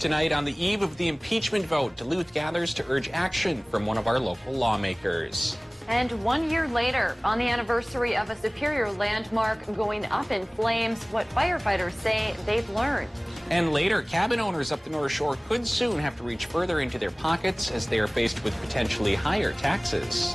tonight on the eve of the impeachment vote. Duluth gathers to urge action from one of our local lawmakers. And one year later, on the anniversary of a Superior landmark going up in flames, what firefighters say they've learned. And later, cabin owners up the North Shore could soon have to reach further into their pockets as they are faced with potentially higher taxes.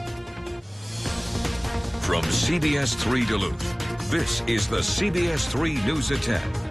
From CBS 3 Duluth, this is the CBS 3 News at 10.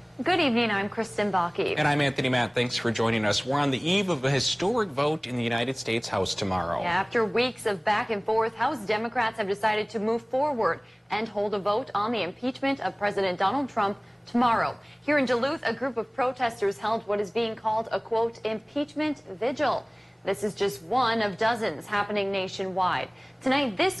Good evening, I'm Kristen Vake. And I'm Anthony Matt. Thanks for joining us. We're on the eve of a historic vote in the United States House tomorrow. Yeah, after weeks of back and forth, House Democrats have decided to move forward and hold a vote on the impeachment of President Donald Trump tomorrow. Here in Duluth, a group of protesters held what is being called a quote impeachment vigil. This is just one of dozens happening nationwide. Tonight, this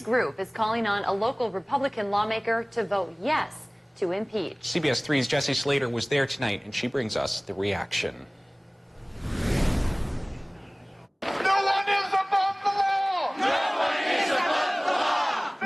group is calling on a local Republican lawmaker to vote yes to impeach. CBS 3's Jesse Slater was there tonight, and she brings us the reaction.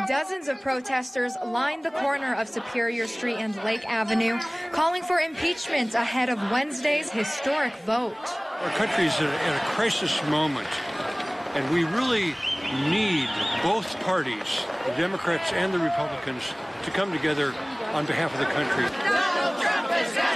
Dozens of protesters lined the corner of Superior Street and Lake Avenue, calling for impeachment ahead of Wednesday's historic vote. Our country is in a crisis moment, and we really need both parties, the Democrats and the Republicans, to come together on behalf of the country.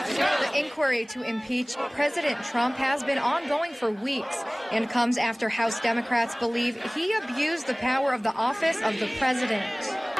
The inquiry to impeach President Trump has been ongoing for weeks and comes after House Democrats believe he abused the power of the office of the president.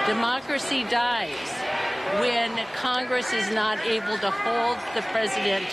Democracy dies when Congress is not able to hold the president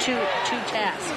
to, to task.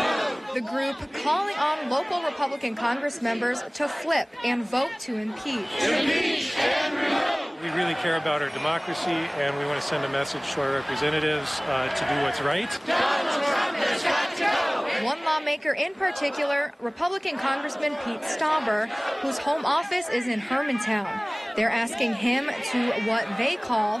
The group calling on local Republican Congress members to flip and vote to impeach. Impeach and remove. We really care about our democracy, and we want to send a message to our representatives uh, to do what's right. Donald Trump has got to go. One lawmaker in particular, Republican Congressman Pete Stauber, whose home office is in Hermantown. They're asking him to what they call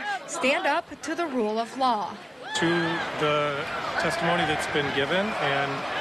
stand up to the rule of law. To the testimony that's been given and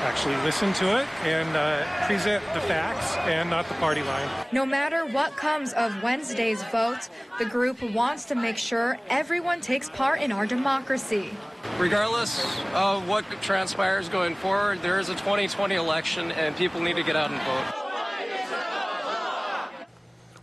actually listen to it and uh, present the facts and not the party line. No matter what comes of Wednesday's vote, the group wants to make sure everyone takes part in our democracy. Regardless of what transpires going forward, there is a 2020 election and people need to get out and vote.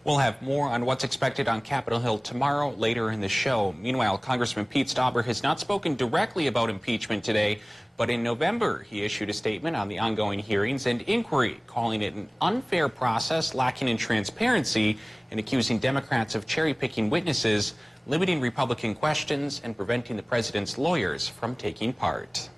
We'll have more on what's expected on Capitol Hill tomorrow later in the show. Meanwhile, Congressman Pete Stauber has not spoken directly about impeachment today, but in November, he issued a statement on the ongoing hearings and inquiry, calling it an unfair process lacking in transparency and accusing Democrats of cherry picking witnesses, limiting Republican questions, and preventing the president's lawyers from taking part.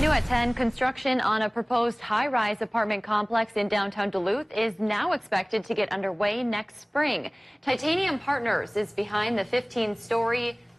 New at 10, construction on a proposed high-rise apartment complex in downtown Duluth is now expected to get underway next spring. Titanium Partners is behind the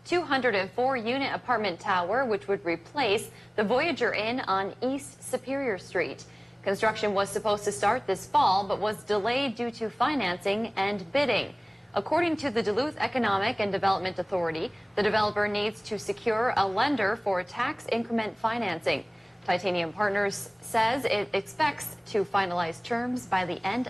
15-story 204-unit apartment tower, which would replace the Voyager Inn on East Superior Street. Construction was supposed to start this fall, but was delayed due to financing and bidding. According to the Duluth Economic and Development Authority, the developer needs to secure a lender for tax increment financing. Titanium Partners says it expects to finalize terms by the end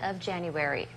of January.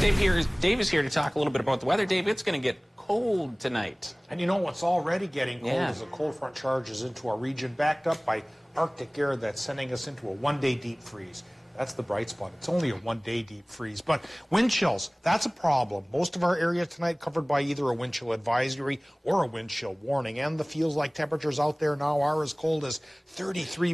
Dave, here, Dave is here to talk a little bit about the weather. Dave, it's going to get cold tonight. And you know what's already getting cold Yeah. as a cold front charges into our region, backed up by Arctic air that's sending us into a one-day deep freeze. That's the bright spot. It's only a one-day deep freeze. But wind chills, that's a problem. Most of our area tonight covered by either a wind chill advisory or a wind chill warning. And the feels like temperatures out there now are as cold as 33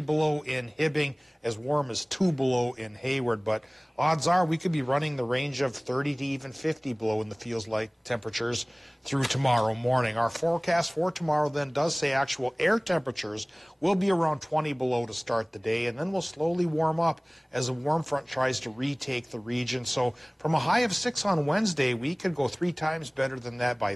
below in Hibbing, as warm as 2 below in Hayward. But odds are we could be running the range of 30 to even 50 below in the feels like temperatures through tomorrow morning. Our forecast for tomorrow then does say actual air temperatures will be around 20 below to start the day, and then we'll slowly warm up as a warm front tries to retake the region. So from a high of 6 on Wednesday, we could go three times better than that by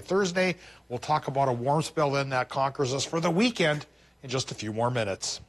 Thursday. We'll talk about a warm spell then that conquers us for the weekend in just a few more minutes.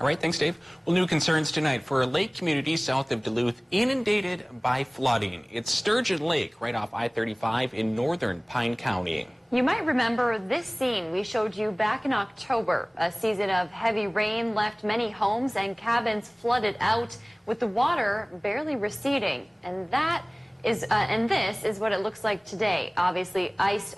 All right, thanks, Dave. Well, new concerns tonight for a lake community south of Duluth inundated by flooding. It's Sturgeon Lake, right off I-35 in northern Pine County. You might remember this scene we showed you back in October. A season of heavy rain left many homes and cabins flooded out with the water barely receding. And that Is, uh, and this is what it looks like today. Obviously, iced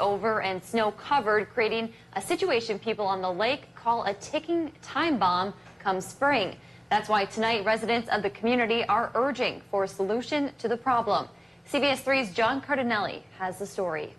over and snow covered, creating a situation people on the lake call a ticking time bomb come spring. That's why tonight residents of the community are urging for a solution to the problem. CBS 3's John Cardinelli has the story.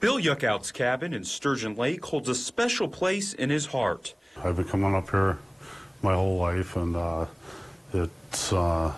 Bill Yuckout's cabin in Sturgeon Lake holds a special place in his heart. I've been coming up here my whole life, and uh, it's uh,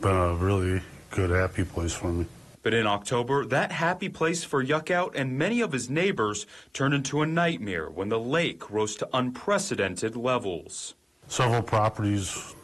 been a really good, happy place for me. But in October, that happy place for Yuckout and many of his neighbors turned into a nightmare when the lake rose to unprecedented levels. Several properties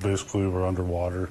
basically were underwater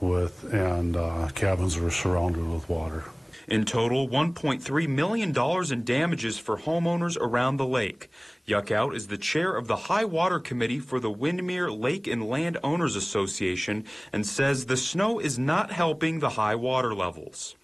with, and uh, cabins were surrounded with water. In total, $1.3 million in damages for homeowners around the lake. Yuckout is the chair of the High Water Committee for the Windmere Lake and Land Owners Association and says the snow is not helping the high water levels.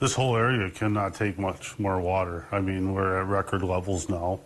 This whole area cannot take much more water. I mean, we're at record levels now,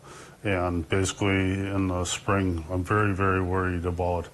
and basically in the spring, I'm very, very worried about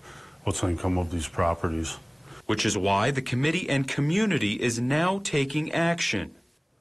what's going to come of these properties which is why the committee and community is now taking action.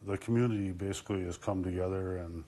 The community basically has come together and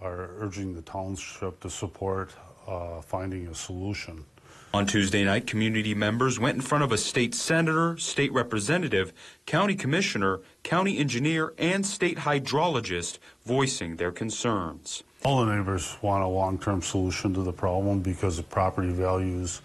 are urging the township to support uh, finding a solution. On Tuesday night, community members went in front of a state senator, state representative, county commissioner, county engineer, and state hydrologist voicing their concerns. All the neighbors want a long-term solution to the problem because the property values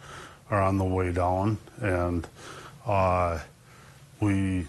are on the way down and uh, we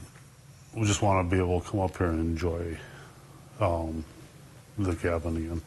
we just want to be able to come up here and enjoy um, the cabin again.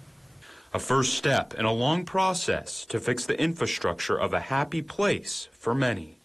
A first step in a long process to fix the infrastructure of a happy place for many.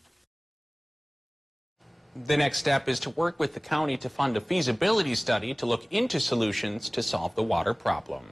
The next step is to work with the county to fund a feasibility study to look into solutions to solve the water problem.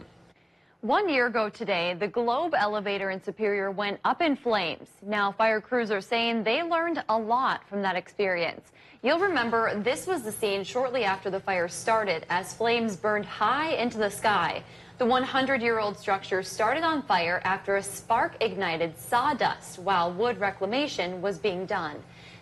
One year ago today, the Globe elevator in Superior went up in flames. Now, fire crews are saying they learned a lot from that experience. You'll remember this was the scene shortly after the fire started as flames burned high into the sky. The 100-year-old structure started on fire after a spark ignited sawdust while wood reclamation was being done.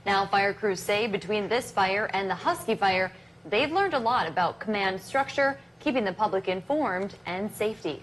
Now, fire crews say between this fire and the Husky fire, they've learned a lot about command structure, keeping the public informed, and safety.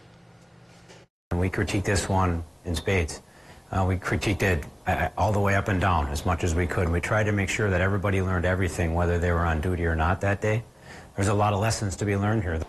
We critiqued this one in spades. Uh, we critiqued it uh, all the way up and down as much as we could. We tried to make sure that everybody learned everything, whether they were on duty or not that day. There's a lot of lessons to be learned here.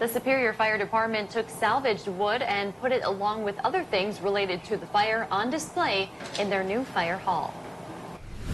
The Superior Fire Department took salvaged wood and put it along with other things related to the fire on display in their new fire hall.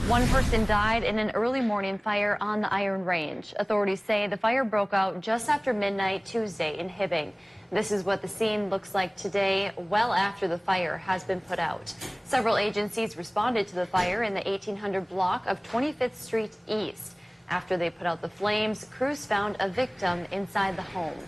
One person died in an early morning fire on the Iron Range. Authorities say the fire broke out just after midnight Tuesday in Hibbing. This is what the scene looks like today, well after the fire has been put out. Several agencies responded to the fire in the 1800 block of 25th Street East. After they put out the flames, crews found a victim inside the home.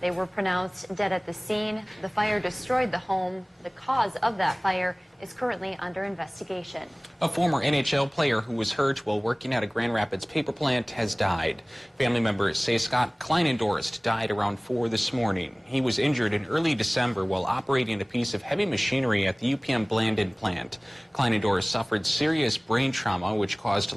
They were pronounced dead at the scene. The fire destroyed the home. The cause of that fire is currently under investigation. A former NHL player who was hurt while working at a Grand Rapids paper plant has died. Family members say Scott Kleinendorst died around 4 this morning. He was injured in early December while operating a piece of heavy machinery at the UPM Blandin plant. Kleinendorst suffered serious brain trauma, which caused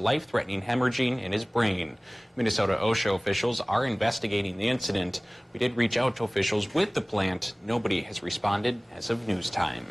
life-threatening hemorrhaging in his brain. Minnesota OSHA officials are investigating the incident. We did reach out to officials with the plant. Nobody has responded as of news time.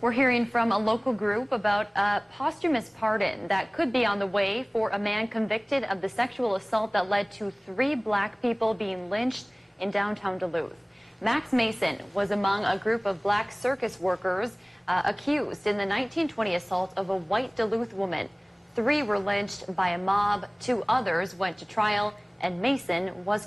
We're hearing from a local group about a posthumous pardon that could be on the way for a man convicted of the sexual assault that led to three black people being lynched in downtown Duluth. Max Mason was among a group of black circus workers uh, accused in the 1920 assault of a white Duluth woman. Three were lynched by a mob, two others went to trial, and Mason was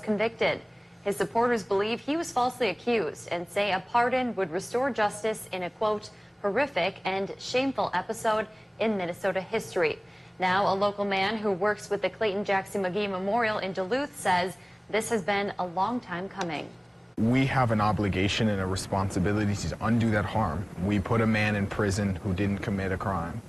convicted. His supporters believe he was falsely accused and say a pardon would restore justice in a quote, horrific and shameful episode in Minnesota history. Now, a local man who works with the Clayton Jackson McGhie Memorial in Duluth says this has been a long time coming. We have an obligation and a responsibility to undo that harm. We put a man in prison who didn't commit a crime,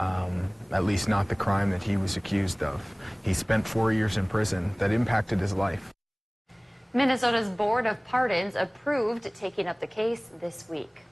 um, at least not the crime that he was accused of. He spent four years in prison that impacted his life. Minnesota's Board of Pardons approved taking up the case this week.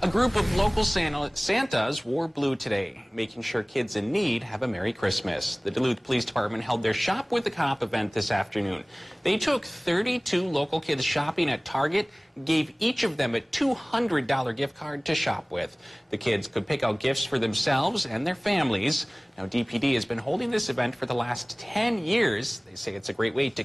A group of local Santa- Santas wore blue today, making sure kids in need have a Merry Christmas. The Duluth Police Department held their Shop with the Cop event this afternoon. They took 32 local kids shopping at Target, gave each of them a $200 gift card to shop with. The kids could pick out gifts for themselves and their families. Now, DPD has been holding this event for the last 10 years. They say it's a great way to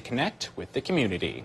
connect with the community.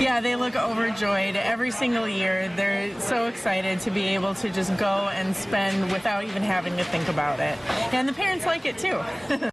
Yeah, they look overjoyed every single year. They're so excited to be able to just go and spend without even having to think about it. And the parents like it too.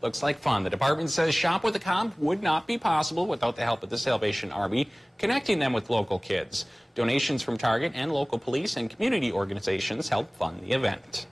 Looks like fun. The department says Shop with a Cop would not be possible without the help of the Salvation Army, connecting them with local kids. Donations from Target and local police and community organizations help fund the event.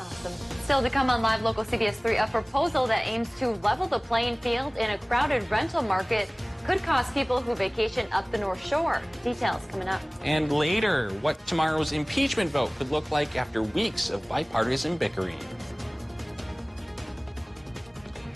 Awesome. Still to come on Live Local CBS 3, a proposal that aims to level the playing field in a crowded rental market could cost people who vacation up the North Shore. Details coming up. And later, what tomorrow's impeachment vote could look like after weeks of bipartisan bickering.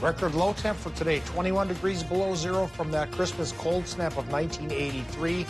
Record low temp for today, 21 degrees below zero from that Christmas cold snap of 1983.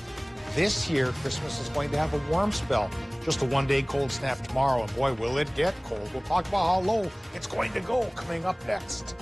This year, Christmas is going to have a warm spell. Just a one day cold snap tomorrow, and boy, will it get cold. We'll talk about how low it's going to go coming up next.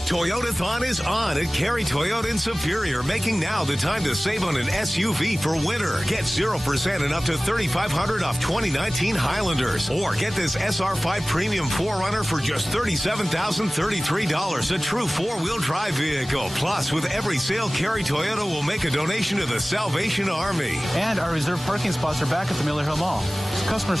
Toyotathon is on at Kari Toyota in Superior, making now the time to save on an SUV for winter. Get 0% and up to 3500 off 2019 Highlanders. Or get this SR5 Premium 4Runner for just $37,033, a true four-wheel drive vehicle. Plus, with every sale, Kari Toyota will make a donation to the Salvation Army. And our reserved parking spots are back at the Miller Hill Mall. So customers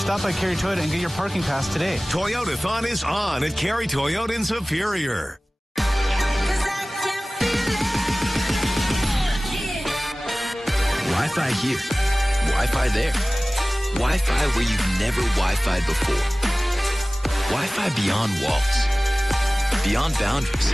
stop by Kari Toyota and get your parking pass today. Toyotathon is on at Kari Toyota in Superior. Wi-Fi here, Wi-Fi there, Wi-Fi where you've never Wi-Fi'd before. Wi-Fi beyond walls, beyond boundaries,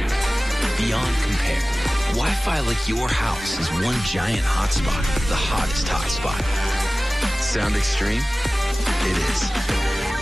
beyond compare. Wi-Fi like your house is one giant hotspot, the hottest hotspot. Sound extreme? It is.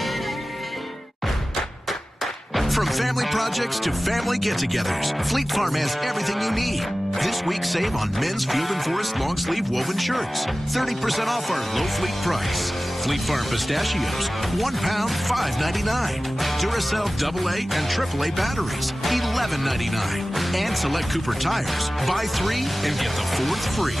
Family projects to family get togethers, Fleet Farm has everything you need. This week, save on men's Field and Forest long sleeve woven shirts. 30% off our low fleet price. Fleet Farm pistachios, one pound, $5.99. Duracell AA and AAA batteries, $11.99. And select Cooper tires, buy three and get the fourth free.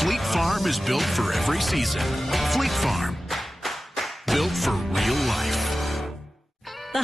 Fleet Farm is built for every season. Fleet Farm,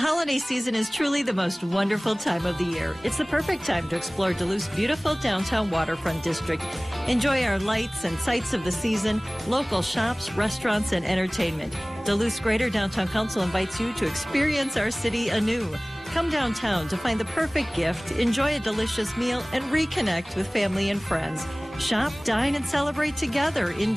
holiday season is truly the most wonderful time of the year. It's the perfect time to explore Duluth's beautiful downtown waterfront district. Enjoy our lights and sights of the season, local shops, restaurants, and entertainment. Duluth's Greater Downtown Council invites you to experience our city anew. Come downtown to find the perfect gift, enjoy a delicious meal, and reconnect with family and friends. Shop, dine, and celebrate together in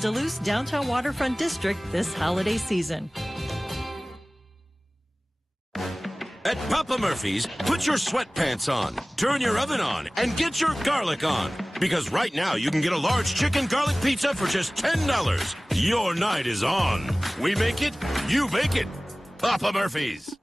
Duluth's downtown waterfront district this holiday season. At Papa Murphy's, put your sweatpants on, turn your oven on, and get your garlic on. Because right now you can get a large chicken garlic pizza for just $10. Your night is on. We make it, you bake it. Papa Murphy's.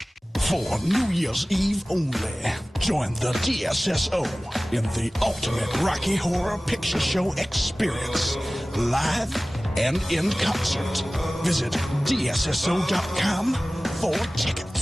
For New Year's Eve only, join the DSSO in the ultimate Rocky Horror Picture Show experience, live and in concert. Visit DSSO.com for tickets.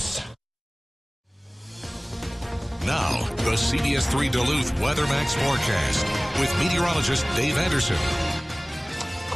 Now, the CBS 3 Duluth WeatherMax forecast with meteorologist Dave Anderson.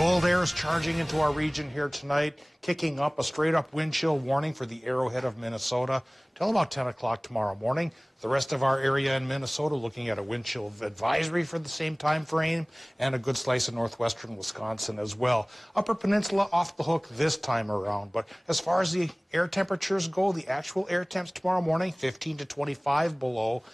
Cold air is charging into our region here tonight, kicking up a straight up wind chill warning for the arrowhead of Minnesota till about 10 o'clock tomorrow morning. The rest of our area in Minnesota looking at a wind chill advisory for the same time frame and a good slice of northwestern Wisconsin as well. Upper Peninsula off the hook this time around. But as far as the air temperatures go, the actual air temps tomorrow morning 15 to 25 below,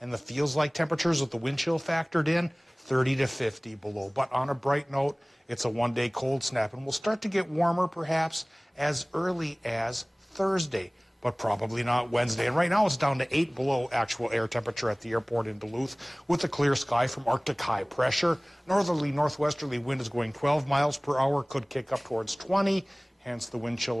and the feels like temperatures with the wind chill factored in 30 to 50 below. But on a bright note, it's a one day cold snap, and we'll start to get warmer perhaps as early as Thursday, but probably not Wednesday. And right now it's down to 8 below actual air temperature at the airport in Duluth with a clear sky from Arctic high pressure. Northerly northwesterly wind is going 12 miles per hour, could kick up towards 20. Hence the wind chill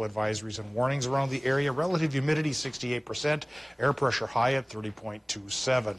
advisories and warnings around the area. Relative humidity 68%, air pressure high at 30.27.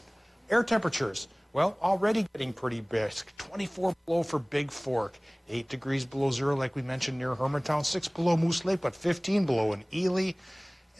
Air temperatures Well, already getting pretty brisk. 24 below for Bigfork, 8 degrees below zero, like we mentioned, near Hermantown, 6 below Moose Lake, but 15 below in Ely.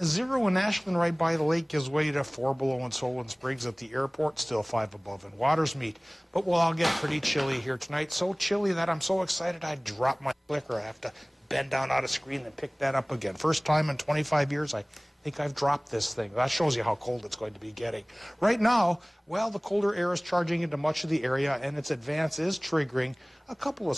Zero in Ashland right by the lake gives way to four below in Solon Springs at the airport, still five above in Watersmeet. But we'll all get pretty chilly here tonight. So chilly that I'm so excited I dropped my clicker. I have to bend down out of screen and pick that up again. First time in 25 years I think I've dropped this thing. That shows you how cold it's going to be getting. Right now, well, the colder air is charging into much of the area and its advance is triggering a couple of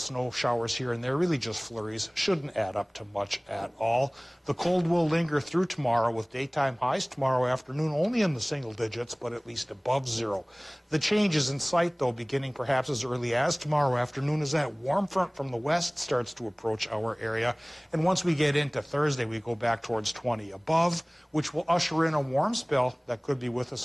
snow showers here and there, really just flurries, shouldn't add up to much at all. The cold will linger through tomorrow with daytime highs tomorrow afternoon only in the single digits, but at least above zero. The change is in sight, though, beginning perhaps as early as tomorrow afternoon as that warm front from the west starts to approach our area. And once we get into Thursday, we go back towards 20 above, which will usher in a warm spell that could be with us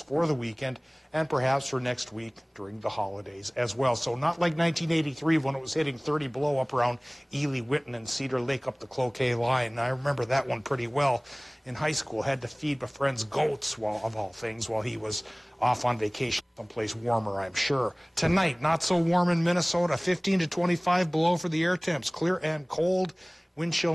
for the weekend and perhaps for next week during the holidays as well. So not like 1983 when it was hitting 30 below up around Ely, Witten, and Cedar Lake up the Cloquet line. I remember that one pretty well in high school. Had to feed my friend's goats, while, of all things, while he was off on vacation someplace warmer, I'm sure. Tonight, not so warm in Minnesota, 15 to 25 below for the air temps, clear and cold. Wind chill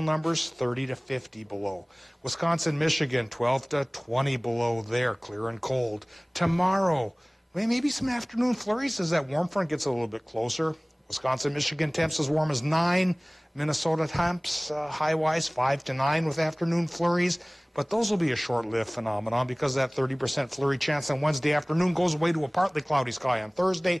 numbers 30 to 50 below. Wisconsin, Michigan, 12 to 20 below there, clear and cold. Tomorrow, maybe some afternoon flurries as that warm front gets a little bit closer. Wisconsin, Michigan temps as warm as 9. Minnesota temps uh, high wise 5 to 9 with afternoon flurries. But those will be a short-lived phenomenon because that 30% flurry chance on Wednesday afternoon goes away to a partly cloudy sky on Thursday.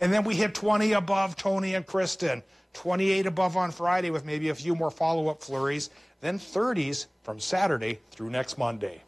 And then we hit 20 above Tony and Kristen. 28 above on Friday with maybe a few more follow-up flurries, then 30s from Saturday through next Monday.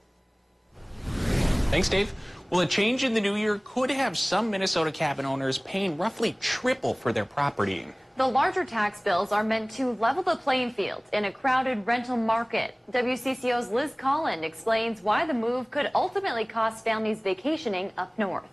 Thanks, Dave. Well, a change in the new year could have some Minnesota cabin owners paying roughly triple for their property. The larger tax bills are meant to level the playing field in a crowded rental market. WCCO's Liz Collin explains why the move could ultimately cost families vacationing up north.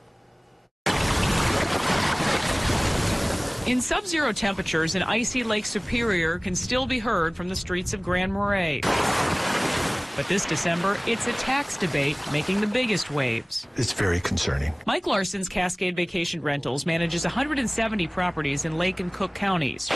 In sub-zero temperatures, an icy Lake Superior can still be heard from the streets of Grand Marais. But this December, it's a tax debate making the biggest waves. It's very concerning. Mike Larson's Cascade Vacation Rentals manages 170 properties in Lake and Cook counties.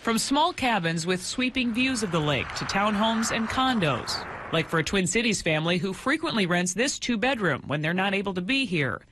From small cabins with sweeping views of the lake to townhomes and condos. Like for a Twin Cities family who frequently rents this two bedroom when they're not able to be here.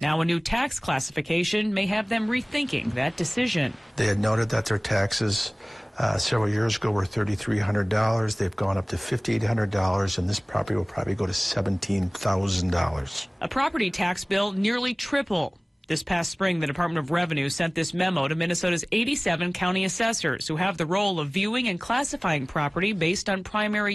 Now, a new tax classification may have them rethinking that decision. They had noted that their taxes uh, several years ago were $3,300. They've gone up to $5,800, and this property will probably go to $17,000. A property tax bill nearly triple. This past spring, the Department of Revenue sent this memo to Minnesota's 87 county assessors who have the role of viewing and classifying property based on primary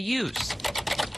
use.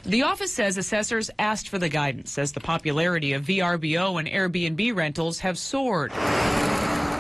The office says assessors asked for the guidance as the popularity of VRBO and Airbnb rentals have soared.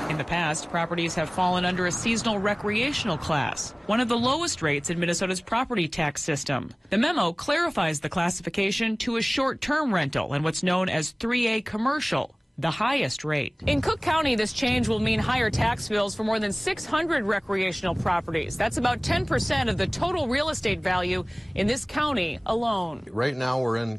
In the past, properties have fallen under a seasonal recreational class, one of the lowest rates in Minnesota's property tax system. The memo clarifies the classification to a short-term rental and what's known as 3A commercial, the highest rate. In Cook County, this change will mean higher tax bills for more than 600 recreational properties. That's about 10% of the total real estate value in this county alone. Right now, we're in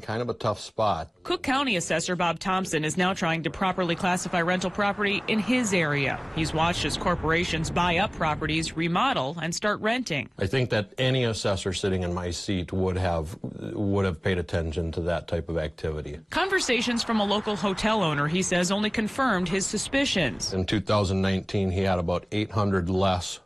kind of a tough spot. Cook County Assessor Bob Thompson is now trying to properly classify rental property in his area. He's watched as corporations buy up properties, remodel, and start renting. I think that any assessor sitting in my seat would have would have paid attention to that type of activity. Conversations from a local hotel owner, he says, only confirmed his suspicions. In 2019, he had about 800 less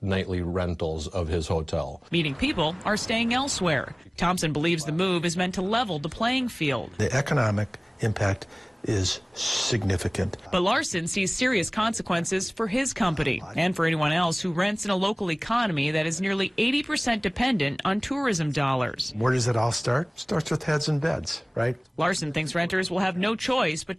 nightly rentals of his hotel. Meaning people are staying elsewhere. Thompson believes the move is meant to level the playing field. The economic impact is significant. But Larson sees serious consequences for his company and for anyone else who rents in a local economy that is nearly 80% dependent on tourism dollars. Where does it all start? Starts with heads and beds, right? Larson thinks renters will have no choice but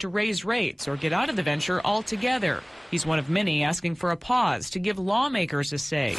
to raise rates or get out of the venture altogether. He's one of many asking for a pause to give lawmakers a say.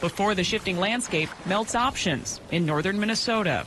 Before the shifting landscape melts options in northern Minnesota.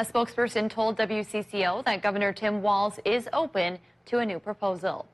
A spokesperson told WCCO that Governor Tim Walz is open to a new proposal.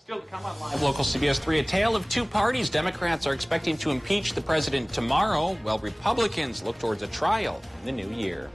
Still to come on live local CBS 3, a tale of two parties. Democrats are expecting to impeach the president tomorrow, while Republicans look towards a trial in the new year.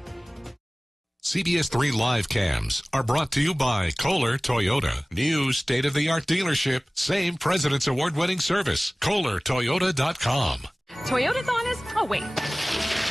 CBS 3 live cams are brought to you by Kolar Toyota. New state of the art dealership. Same President's Award winning service. KolarToyota.com. Toyotathon is. Oh, wait.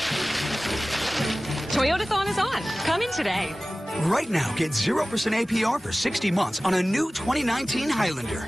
Toyotathon is on. Come in today. Right now, get 0% APR for 60 months on a new 2019 Highlander.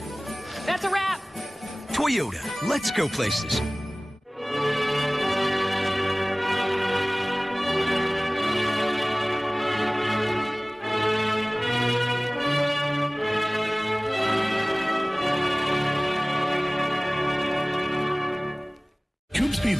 That's a wrap. Toyota, let's go places.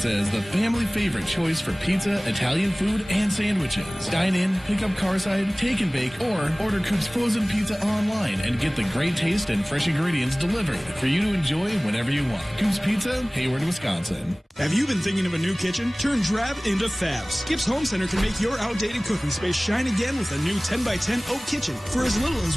Pizza is the family favorite choice for pizza, Italian food, and sandwiches. Dine in, pick up carside, take and bake, or order Coop's frozen pizza online and get the great taste and fresh ingredients delivered for you to enjoy whenever you want. Coop's Pizza, Hayward, Wisconsin. Have you been thinking of a new kitchen? Turn drab into fab. Skip's Home Center can make your outdated cooking space shine again with a new 10x10 oak kitchen for as little as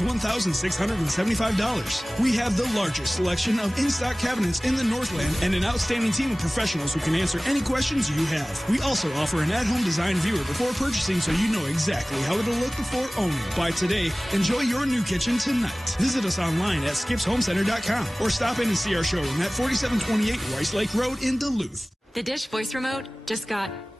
$1,675. We have the largest selection of in-stock cabinets in the Northland and an outstanding team of professionals who can answer any questions you have. We also offer an at-home design viewer before purchasing so you know exactly how it'll look before owning. Buy today. Enjoy your new kitchen tonight. Visit us online at skipshomecenter.com or stop in and see our showroom at 4728 Rice Lake Road in Duluth. The Dish voice remote just got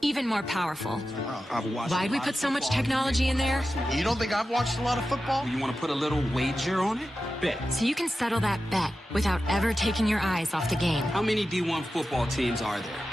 even more powerful. Why'd we put so much technology in there? You don't think I've watched a lot of football? You want to put a little wager on it? Bet. So you can settle that bet without ever taking your eyes off the game. How many D1 football teams are there?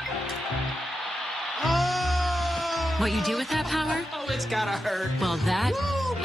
Oh! What you do with that power? Oh, it's gotta hurt. Well, that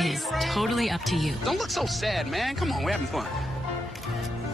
is totally up to you. Don't look so sad, man. Come on, we're having fun.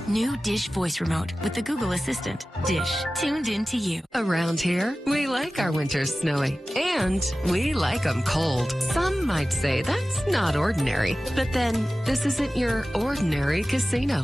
New Dish voice remote with the Google Assistant. Dish, tuned in to you. Around here, we like our winters snowy. And we like them cold. Some might say that's not ordinary. But then, this isn't your ordinary casino.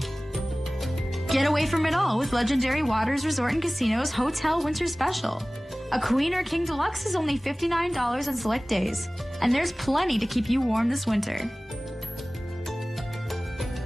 Get away from it all with Legendary Waters Resort and Casino's Hotel Winter Special. A Queen or King Deluxe is only $59 on select days, and there's plenty to keep you warm this winter.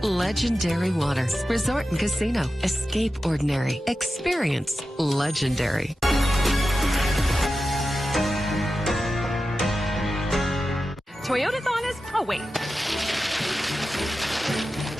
Legendary Waters Resort and Casino. Escape ordinary. Experience legendary. Toyotathon is. Oh, wait.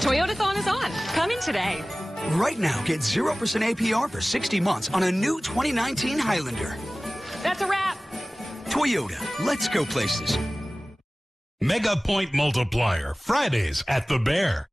Toyotathon is on. Come in today. Right now, get 0% APR for 60 months on a new 2019 Highlander. That's a wrap. Toyota, let's go places. Mega Point Multiplier, Fridays at the Bear.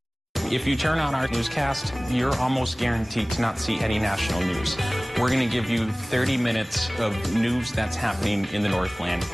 If you turn on our newscast, you're almost guaranteed to not see any national news. We're going to give you 30 minutes of news that's happening in the Northland.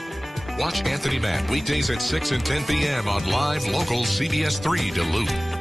Watch Anthony Matt weekdays at 6 and 10 p.m. on live local CBS 3 Duluth.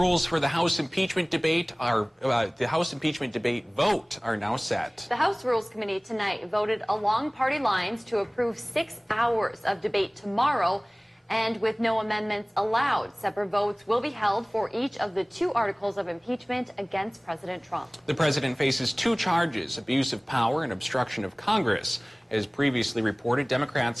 Rules for the House impeachment debate are uh, the House impeachment debate vote are now set. The House Rules Committee tonight voted along party lines to approve six hours of debate tomorrow. And with no amendments allowed, separate votes will be held for each of the two articles of impeachment against President Trump. The president faces two charges abuse of power and obstruction of Congress. As previously reported, Democrats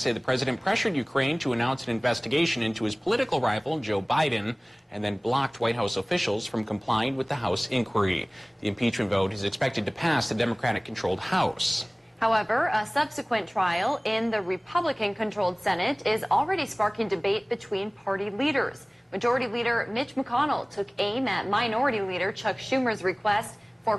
say the president pressured Ukraine to announce an investigation into his political rival, Joe Biden, and then blocked White House officials from complying with the House inquiry. The impeachment vote is expected to pass the Democratic controlled House. However, a subsequent trial in the Republican controlled Senate is already sparking debate between party leaders. Majority Leader Mitch McConnell took aim at Minority Leader Chuck Schumer's request for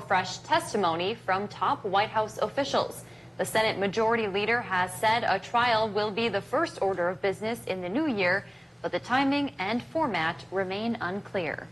fresh testimony from top White House officials. The Senate Majority Leader has said a trial will be the first order of business in the new year, but the timing and format remain unclear.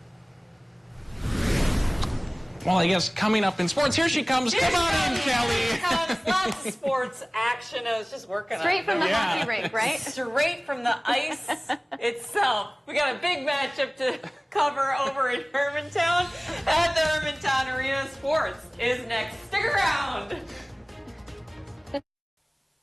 Well, I guess coming up in sports, here she comes. Come on in, Kelly. comes lots of sports action. I was just working Straight it. from the Yeah. hockey rink, right? Straight from the ice itself. We got a big matchup to cover over in Hermantown at the Hermantown Arena. Sports is next. Stick around.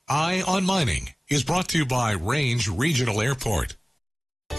Eye on Mining is brought to you by Range Regional Airport.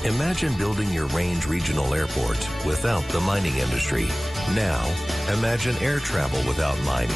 Imagine building your Range Regional Airport without the mining industry. Now, imagine air travel without mining.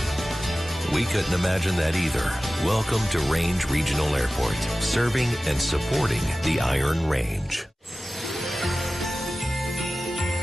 We couldn't imagine that either. Welcome to Range Regional Airport, serving and supporting the Iron Range.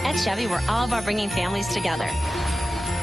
At Chevy, we're all about bringing families together.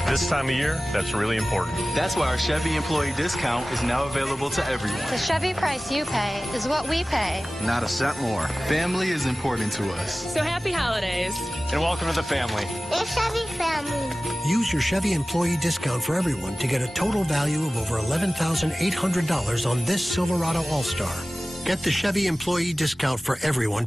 This time of year, that's really important. That's why our Chevy employee discount is now available to everyone. The Chevy price you pay is what we pay. Not a cent more. Family is important to us. So happy holidays. And welcome to the family. The Chevy family. Use your Chevy employee discount for everyone to get a total value of over $11,800 on this Silverado All-Star. Get the Chevy employee discount for everyone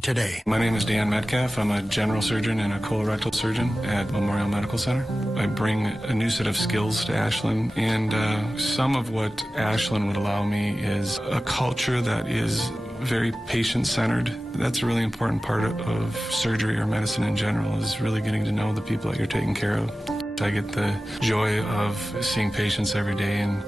today. My name is Dan Metcalf. I'm a general surgeon and a colorectal surgeon at Memorial Medical Center. I bring a new set of skills to Ashland, and uh, some of what Ashland would allow me is a culture that is very patient-centered. That's a really important part of surgery or medicine in general is really getting to know the people that you're taking care of. I get the joy of seeing patients every day and,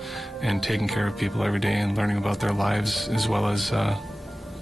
and taking care of people every day and learning about their lives as well as uh,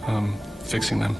um, fixing them.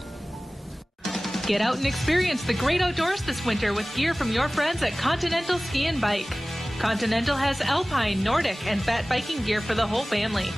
Get out and experience the great outdoors this winter with gear from your friends at Continental Ski and Bike. Continental has alpine, Nordic, and fat biking gear for the whole family.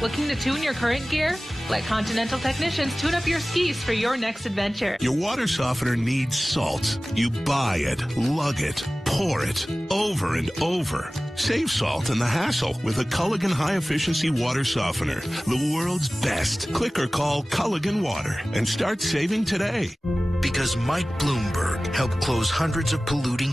Looking to tune your current gear? Let Continental technicians tune up your skis for your next adventure. Your water softener needs salt. You buy it, lug it, pour it over and over. Save salt and the hassle with a Culligan high efficiency water softener, the world's best. Click or call Culligan Water and start saving today. Because Mike Bloomberg helped close hundreds of polluting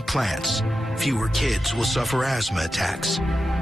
plants, fewer kids will suffer asthma attacks.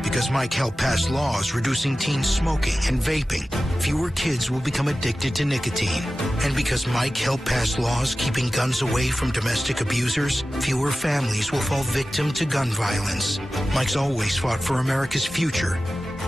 Because Mike helped pass laws reducing teen smoking and vaping, fewer kids will become addicted to nicotine. And because Mike helped pass laws keeping guns away from domestic abusers, fewer families will fall victim to gun violence. Mike's always fought for America's future,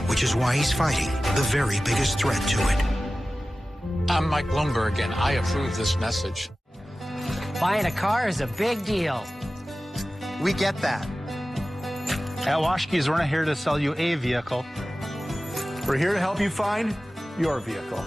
which is why he's fighting the very biggest threat to it. I'm Mike Bloomberg, and I approve this message. Buying a car is a big deal. We get that. At Washkeys, we're not here to sell you a vehicle. We're here to help you find your vehicle.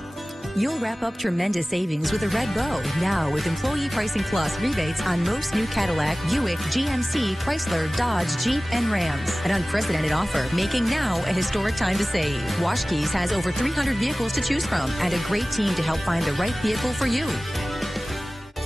You'll wrap up tremendous savings with a red bow. Now with Employee Pricing Plus rebates on most new Cadillac, Buick, GMC, Chrysler, Dodge, Jeep, and Rams. An unprecedented offer, making now a historic time to save. Washkeys has over 300 vehicles to choose from and a great team to help find the right vehicle for you.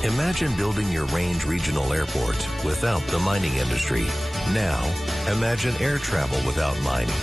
Imagine building your Range Regional Airport without the mining industry. Now, imagine air travel without mining.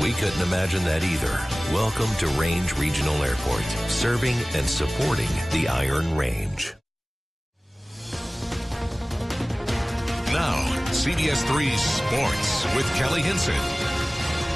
We couldn't imagine that either. Welcome to Range Regional Airport, serving and supporting the Iron Range. Now, CBS 3 Sports with Kelly Hinseth.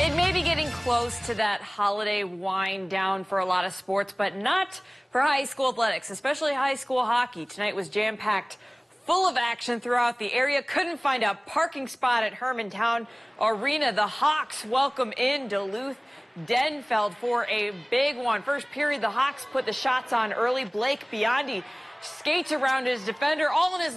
It may be getting close to that holiday wind down for a lot of sports, but not for high school athletics, especially high school hockey. Tonight was jam packed full of action throughout the area. Couldn't find a parking spot at Hermantown Arena. The Hawks welcome in Duluth Denfeld for a big one. First period, the Hawks put the shots on early. Blake Biondi skates around his defender, all in his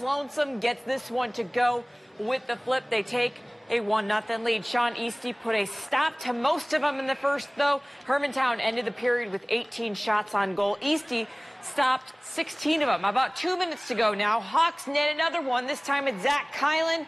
lonesome, gets this one to go with the flip. They take a 1 0 lead. Sean Easty put a stop to most of them in the first, though. Hermantown ended the period with 18 shots on goal. Easty stopped 16 of them. About two minutes to go now. Hawks net another one. This time it's Zach Kylan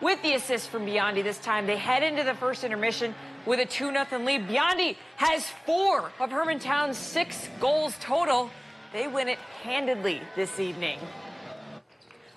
with the assist from Biondi. This time they head into the first intermission with a 2 0 lead. Biondi has four of Hermantown's six goals total. They win it handedly this evening.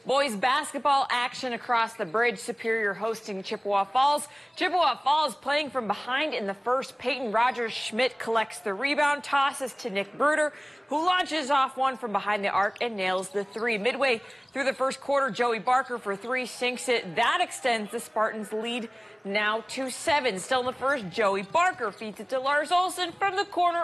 Boys basketball action across the bridge. Superior hosting Chippewa Falls. Chippewa Falls playing from behind in the first. Peyton Rogers Schmidt collects the rebound, tosses to Nick Bruder, who launches off one from behind the arc and nails the three. Midway through the first quarter, Joey Barker for three sinks it. That extends the Spartans' lead now to seven. Still in the first, Joey Barker feeds it to Lars Olson from the corner.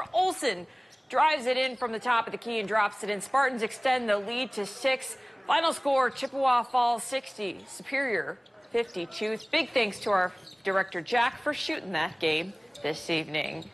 Olson drives it in from the top of the key and drops it in. Spartans extend the lead to six. Final score Chippewa Falls 60, Superior 52. Big thanks to our director Jack for shooting that game this evening.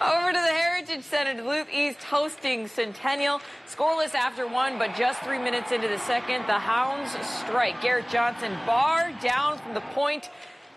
Over to the Heritage Center, Duluth East hosting Centennial. Scoreless after one, but just three minutes into the second, the Hounds strike. Garrett Johnson bar down from the point,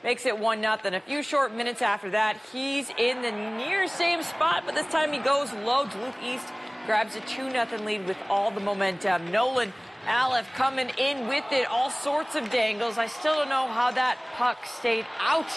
makes it 1 0. A few short minutes after that, he's in the near same spot, but this time he goes low. Duluth East grabs a 2 0 lead with all the momentum. Nolan Aleph coming in with it, all sorts of dangles. I still don't know how that puck stayed out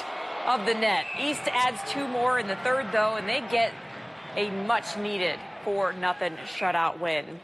of the net. East adds two more in the third, though, and they get a much needed 4 0 shutout win.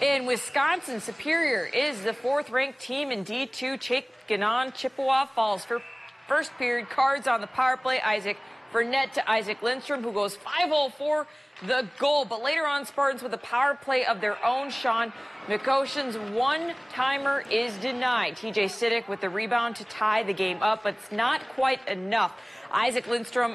In Wisconsin, Superior is the fourth ranked team in D2 taking on Chippewa Falls for first period cards on the power play. Isaac Burnett to Isaac Lindstrom, who goes 5 for the goal. But later on, Spartans with a power play of their own. Sean McOcean's one timer is denied. TJ Siddick with the rebound to tie the game up, but it's not quite enough. Isaac Lindstrom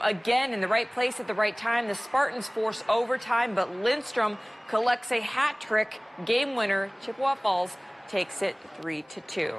again in the right place at the right time. The Spartans force overtime, but Lindstrom collects a hat trick game winner. Chippewa Falls takes it 3 to 2.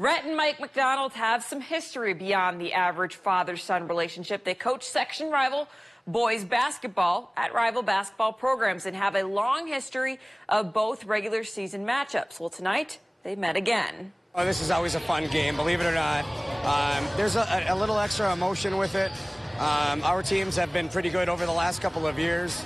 Rhett and Mike McDonald have some history beyond the average father son relationship. They coach section rival boys basketball at rival basketball programs and have a long history of both regular season matchups. Well, tonight they met again. Oh, this is always a fun game, believe it or not. Um, there's a, a, little extra emotion with it. Um, our teams have been pretty good over the last couple of years,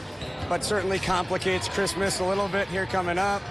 but certainly complicates Christmas a little bit here coming up.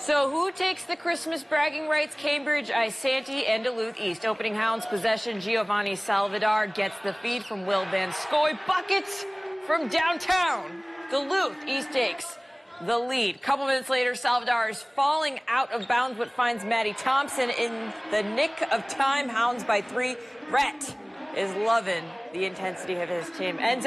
So who takes the Christmas bragging rights? Cambridge, Isanti, and Duluth East. Opening Hounds possession, Giovanni Salvador gets the feed from Will Van Scoy. Buckets from downtown. Duluth East takes the lead. Couple minutes later, Salvador is falling out of bounds, but finds Maddie Thompson in the nick of time. Hounds by three. Rhett is loving the intensity of his team. Ends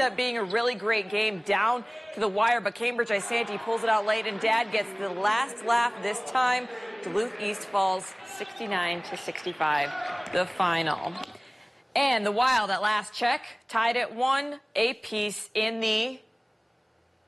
up being a really great game down to the wire, but Cambridge Isanti pulls it out late, and Dad gets the last laugh this time. Duluth East falls 69 to 65, the final. And the Wild at last check tied at one a piece in the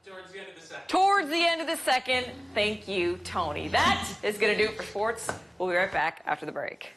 Towards the end of the second. Towards the end of the second. Thank you, Tony. That is going to do it for sports. We'll be right back after the break.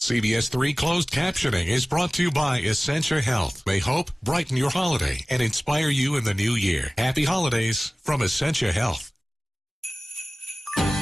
CBS 3 closed captioning is brought to you by Essentia Health. May hope brighten your holiday and inspire you in the new year. Happy holidays from Essentia Health.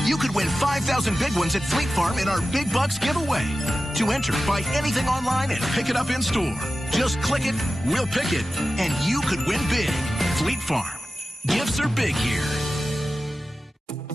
You could win 5,000 big ones at Fleet Farm in our Big Bucks giveaway. To enter, buy anything online and pick it up in store. Just click it, we'll pick it, and you could win big. Fleet Farm. Gifts are big here.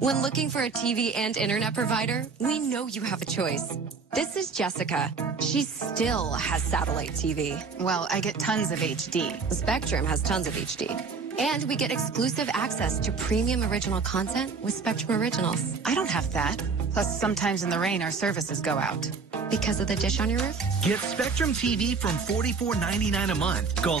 When looking for a TV and internet provider, we know you have a choice. This is Jessica. She still has satellite TV. Well, I get tons of HD. Spectrum has tons of HD. And we get exclusive access to premium original content with Spectrum Originals. I don't have that. Plus, sometimes in the rain, our services go out. Because of the dish on your roof? Get Spectrum TV from $44.99 a month. Call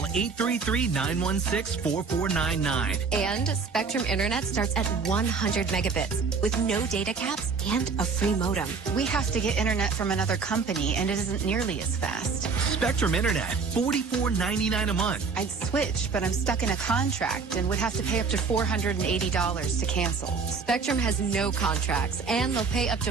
833-916-4499. And Spectrum Internet starts at 100 megabits with no data caps and a free modem. We have to get internet from another company, and it isn't nearly as fast. Spectrum Internet, $44.99 a month. I'd switch, but I'm stuck in a contract and would have to pay up to $480 to cancel. Spectrum has no contracts, and they'll pay up to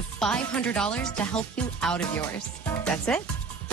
$500 to help you out of yours. That's it.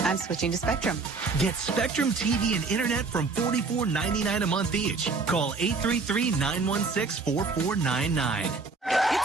I'm switching to Spectrum. Get Spectrum TV and internet from $44.99 a month each. Call 833-916-4499.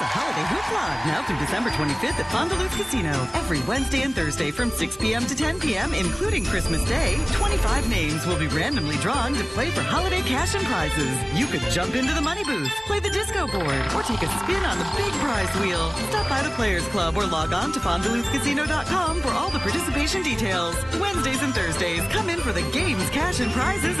It's a holiday hoopla now through December 25th at Fond-du-Luth Casino. Every Wednesday and Thursday from 6 p.m. to 10 p.m., including Christmas Day, 25 names will be randomly drawn to play for holiday cash and prizes. You could jump into the money booth, play the disco board, or take a spin on the big prize wheel. Stop by the Players Club or log on to fondduluthcasino.com for all the participation details. Wednesdays and Thursdays, come in for the games, cash, and prizes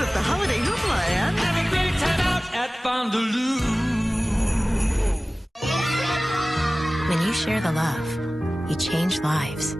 at the holiday hoopla and have a great time out at Fond-du-Luth. You share the love, you change lives.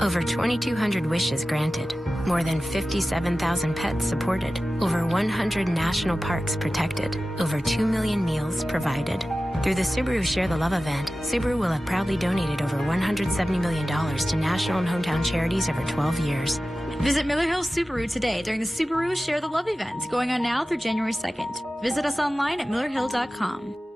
Over 2,200 wishes granted, more than 57,000 pets supported, over 100 national parks protected, over 2 million meals provided. Through the Subaru Share the Love event, Subaru will have proudly donated over $170 million to national and hometown charities over 12 years. Visit Miller Hill Subaru today during the Subaru Share the Love event, going on now through January 2nd. Visit us online at millerhill.com.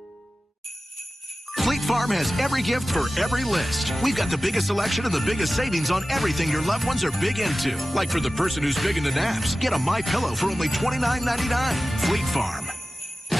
Fleet Farm has every gift for every list. We've got the biggest selection and the biggest savings on everything your loved ones are big into. Like for the person who's big into naps, get a My Pillow for only $29.99. Fleet Farm.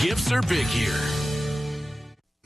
Gifts are big here.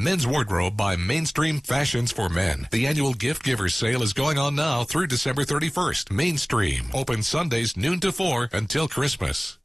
Men's Wardrobe by Mainstream Fashions for Men. The annual gift givers sale is going on now through December 31st. Mainstream. Open Sundays noon to 4 until Christmas.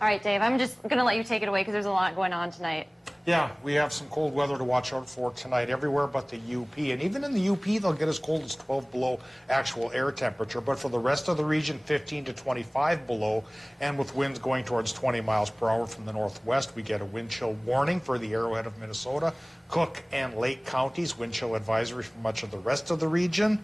All right, Dave, I'm just going to let you take it away because there's a lot going on tonight. Yeah, we have some cold weather to watch out for tonight everywhere but the UP. And even in the UP, they'll get as cold as 12 below actual air temperature. But for the rest of the region, 15 to 25 below. And with winds going towards 20 miles per hour from the northwest, we get a wind chill warning for the arrowhead of Minnesota, Cook and Lake counties, wind chill advisory for much of the rest of the region.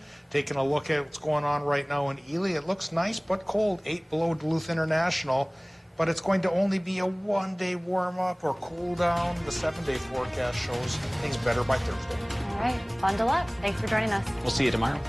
Taking a look at what's going on right now in Ely, it looks nice but cold, 8 below Duluth International but it's going to only be a one day warm up or cool down. The seven day forecast shows things better by Thursday. All right, bundle up. Thanks for joining us. We'll see you tomorrow.